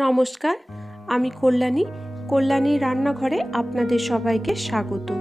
নমস্কার, আমি কল্যাণী। কল্যাণী রান্নাঘরে আপনাদের সবাইকে স্বাগত।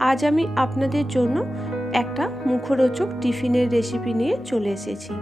আজ আমি আপনাদের জন্য একটা মুখরোচক টিফিনের রেসিপি নিয়ে চলে এসেছি।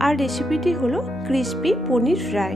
আর রেসিপিটি হলো ক্রিসপি পনির ফ্রাই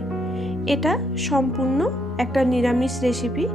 এটা সম্পূর্ণ একটা নিরামিষ রেসিপি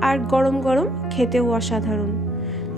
আর গরম গরম খেতেও অসাধারণ।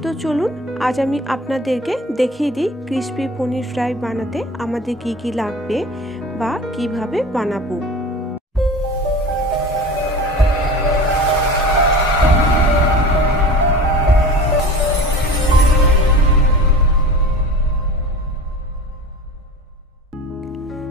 তো চলুন, আজ আমি আপনাদেরকে দেখিয়ে দিই ক্রিসপি পনির ফ্রাই বানাতে আমাদের কি কি লাগবে বা কীভাবে বানাবো।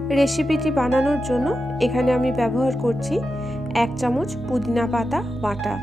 রেসিপিটি বানানোর জন্য এখানে আমি ব্যবহার করছি এক চামচ পুদিনা পাতা বাটা,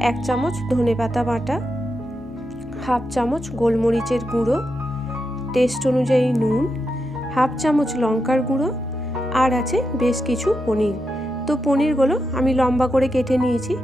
এক চামচ ধনে পাতা বাটা, হাফ চামচ গোলমরিচের গুঁড়ো, টেস্ট অনুযায়ী নুন, হাফ চামচ লঙ্কার গুঁড়ো আর আছে বেশ কিছু পনির। তো পনিরগুলো আমি লম্বা করে কেটে নিয়েছি,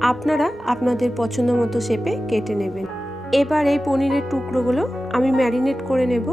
আপনারা আপনাদের পছন্দ মতো শেপে কেটে নেবেন। এবার এই পনিরের টুকরোগুলো আমি ম্যারিনেট করে নেব।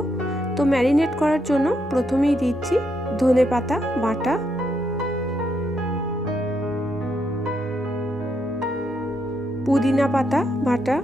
তো ম্যারিনেট করার জন্য প্রথমেই দিচ্ছি ধনে পাতা, বাটা। পুদিনা পাতা, বাটা।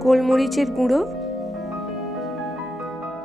গোলমরিচের গুঁড়ো।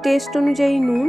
টেস্ট অনুযায়ী নুন।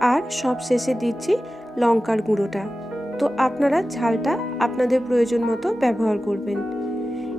আর সব শেষে দিচ্ছি লঙ্কার গুঁড়োটা। তো আপনারা ঝালটা আপনাদের প্রয়োজন মতো ব্যবহার করবেন।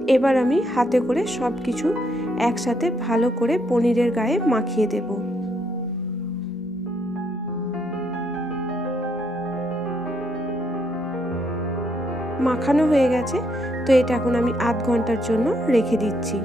এবার আমি হাতে করে সব কিছু একসাথে ভালো করে পনিরের গায়ে মাখিয়ে দেব। মাখানো হয়ে গেছে, তো এটা এখন আমি আধ ঘণ্টার জন্য রেখে দিচ্ছি।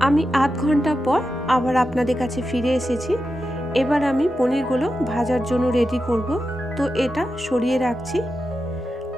আমি আধ ঘণ্টা পর আবার আপনাদের কাছে ফিরে এসেছি। এবার আমি পনিরগুলো ভাজার জন্য রেডি করব। তো এটা সরিয়ে রাখছি।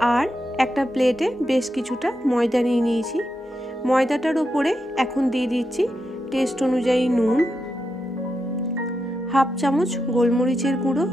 আর একটা প্লেটে বেশ কিছুটা ময়দা নিয়ে নিয়েছি। ময়দাটার ওপরে এখন দিয়ে দিচ্ছি টেস্ট অনুযায়ী নুন, হাফ চামচ গোলমরিচের গুঁড়ো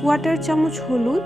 কোয়াটার চামচ হলুদ,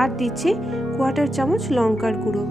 আর দিচ্ছি কোয়াটার চামচ লঙ্কার গুঁড়ো।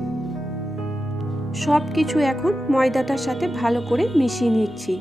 সব কিছু এখন ময়দাটার সাথে ভালো করে মিশিয়ে নিচ্ছি।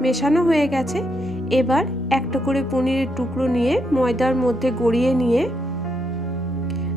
মেশানো হয়ে গেছে। এবার একটা করে পনিরের টুকরো নিয়ে ময়দার মধ্যে গড়িয়ে নিয়ে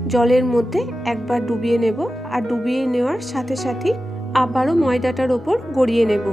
জলের মধ্যে একবার ডুবিয়ে নেব আর ডুবিয়ে নেওয়ার সাথে সাথে আবারও ময়দাটার ওপর গড়িয়ে নেব।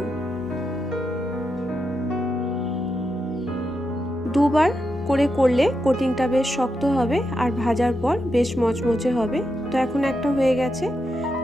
দুবার করে করলে কোটিংটা বেশ শক্ত হবে আর ভাজার পর বেশ মচমচে হবে। তো এখন একটা হয়ে গেছে।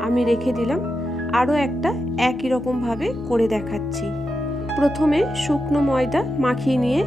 আমি রেখে দিলাম। আরও একটা একই রকমভাবে করে দেখাচ্ছি। প্রথমে শুকনো ময়দা মাখিয়ে নিয়ে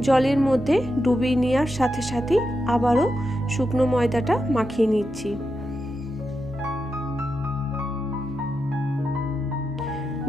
জলের মধ্যে ডুবিয়ে নেওয়ার সাথে সাথে আবারও শুকনো ময়দাটা মাখিয়ে নিচ্ছি।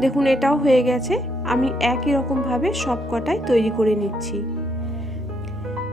দেখুন, এটাও হয়ে গেছে। আমি একই রকমভাবে সব কটাই তৈরি করে নিচ্ছি।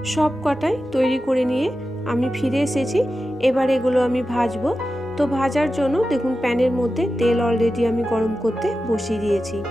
সব কটাই তৈরি করে নিয়ে আমি ফিরে এসেছি। এবার এগুলো আমি ভাজবো। তো ভাজার জন্য দেখুন, প্যানের মধ্যে তেল অলরেডি আমি গরম করতে বসিয়ে দিয়েছি।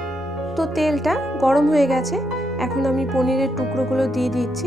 তো তেলটা গরম হয়ে গেছে। এখন আমি পনিরের টুকরোগুলো দিয়ে দিচ্ছি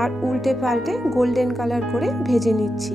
আর উল্টে পাল্টে গোল্ডেন কালার করে ভেজে নিচ্ছি।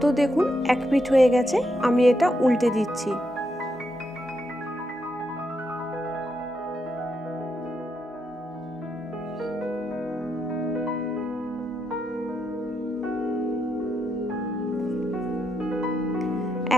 তো দেখুন, এক পিঠ হয়ে গেছে, আমি এটা উল্টে দিচ্ছি।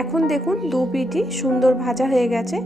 এখন দেখুন দু পিঠি সুন্দর ভাজা হয়ে গেছে।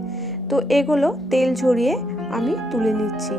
তো এগুলো তেল ঝরিয়ে আমি তুলে নিচ্ছি।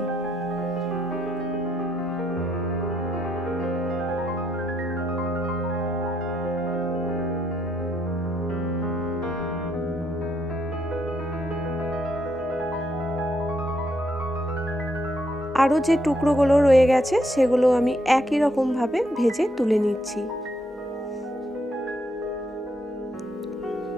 আরও যে টুকরোগুলো রয়ে গেছে, সেগুলো আমি একই রকমভাবে ভেজে তুলে নিচ্ছি।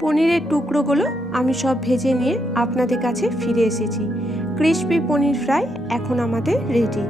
পনিরের টুকরোগুলো আমি সব ভেজে নিয়ে আপনাদের কাছে ফিরে এসেছি। ক্রিসপি পনির ফ্রাই এখন আমাদের রেডি।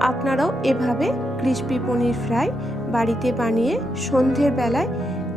আপনারাও এভাবে ক্রিসপি পনির ফ্রাই বাড়িতে বানিয়ে সন্ধ্যের বেলায়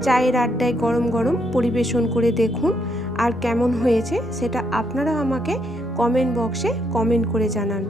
চায়ের আড্ডায় গরম গরম পরিবেশন করে দেখুন আর কেমন হয়েছে সেটা আপনারা আমাকে কমেন্ট বক্সে কমেন্ট করে জানান।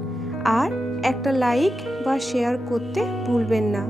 আর একটা লাইক বা শেয়ার করতে ভুলবেন না।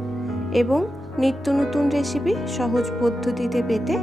এবং নিত্য নতুন রেসিপি সহজ পদ্ধতিতে পেতে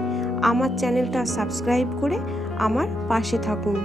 আমার চ্যানেলটা সাবস্ক্রাইব করে আমার পাশে থাকুন।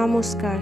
নমস্কার।